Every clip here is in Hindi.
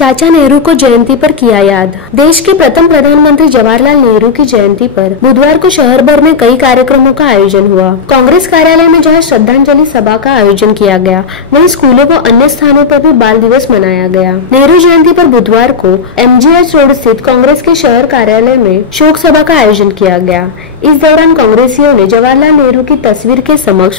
चाचा नेहरू को जयंती पर किया याद। देश के प्रथम प्रधानमंत्री जवाहरलाल नेहरू की जयंती पर बुधवार को शहर भर में कई कार्यक्रमों का आयोजन हुआ। कांग्रेस कार्यालय में जहाँ श्रद्धांजलि सभा का आयोजन किया गया, वहीं स्कूलों व अन्य स्थानों पर भी बाल दिवस मनाया गया। नेहरू जयंती पर बुधवार को एमजीएच रोड स्थित कांग्रेस के शहर कार्यालय में शोक सभा का आयोजन किया गया। इस दौरान कांग्रेसियों ने जवाहरलाल नेहरू की तस्वीर के समक्ष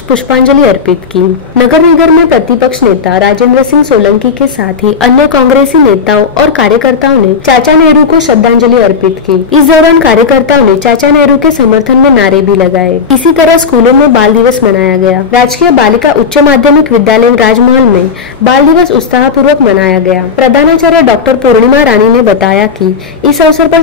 पुष्पांजलि अर्पित की। नगर निगम में प्रतिपक्ष नेता राजेंद्र सिंह सोलंकी के साथ ही अन्य कांग्रेसी नेताओं और कार्यकर्ताओं ने चाचा नेहरू को श्रद्धांजलि अर्पित की। इस दौरान कार्यकर्ताओं ने चाचा नेहरू के समर्थन में नारे भी लगाए। इसी तरह स्कूलों में बाल दिवस मनाया गया। राजकीय बालिका उच्च माध्यमिक विद्यालय राजमहल में बाल दिवस उत्साह पूर्वक मनाया गया। प्रधानाचार्य डॉक्टर पूर्णिमा रानी ने बताया की इस अवसर पर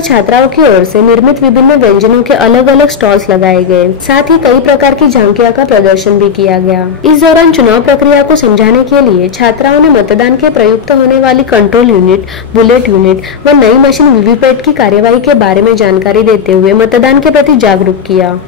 छात्राओं की ओर से निर्मित विभिन्न व्यंजनों के अलग अलग स्टॉल्स लगाए गए। साथ ही कई प्रकार की झांकियाँ का प्रदर्शन भी किया गया। इस दौरान चुनाव प्रक्रिया को समझाने के लिए छात्राओं ने मतदान के प्रयुक्त होने वाली कंट्रोल यूनिट बुलेट यूनिट व नई मशीन वीवीपैट की कार्यवाही के बारे में जानकारी देते हुए मतदान के प्रति जागरूक किया।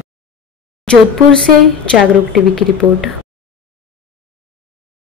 जोधपुर से जागरूक टीवी की रिपोर्ट।